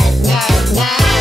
no, no, no.